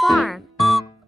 farm.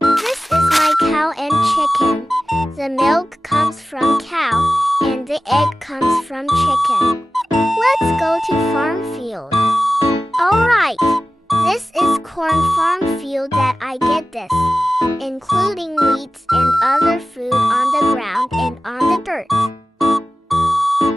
This is my cow and chicken. The milk comes from cow and the egg comes from chicken. Let's go to farm field. All right. This is corn farm field that I get this, including weeds and other food on the ground and on the dirt.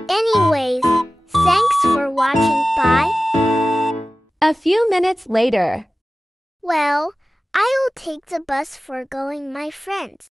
Anyways, thanks for watching. Bye. A few minutes later. Well, I'll take the bus for going my friends.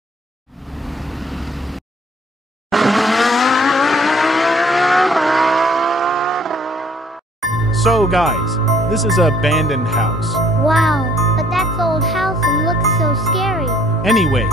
So, guys, this is a abandoned house. Wow, but that's old house and looks so scary. Anyways,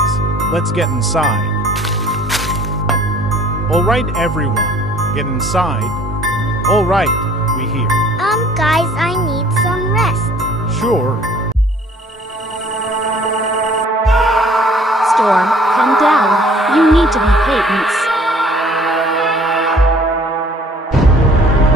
let's get inside. Alright, everyone, get inside. Alright, we hear. Um, guys, I need some rest. Sure. Need to be patient.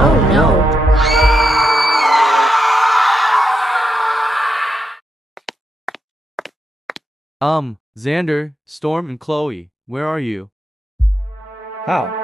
Oh no. Um, Xander, Storm, and Chloe, where are you? How?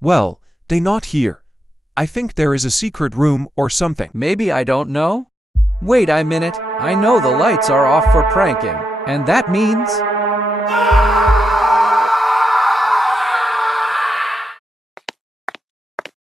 Well, they not here. I think there is a secret room or something. Maybe I don't know? Wait a minute. I know the lights are off for pranking. And that means.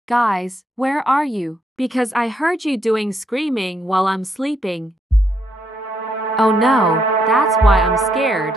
Guys, where are you? Because I heard you doing screaming while I'm sleeping. Oh no, that's why I'm scared.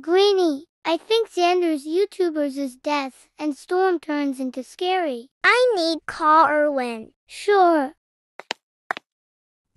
Greeny, I think Xander's YouTubers is death and Storm turns into scary. I need call Erwin. Sure.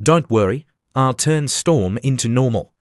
Don't worry, I'll turn Storm into normal.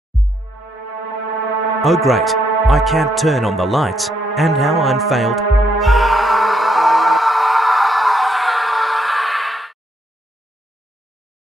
Oh great, I can't turn on the lights, and now I'm failed.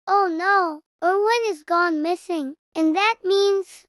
Oh no, Erwin is gone missing, and that means.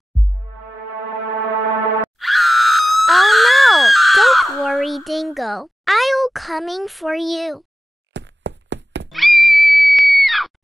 Don't worry, Dingo. I'll coming for you.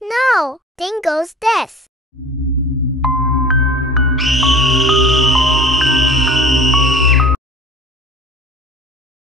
No, Dingo's death.